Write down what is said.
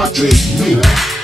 Patrick Miller.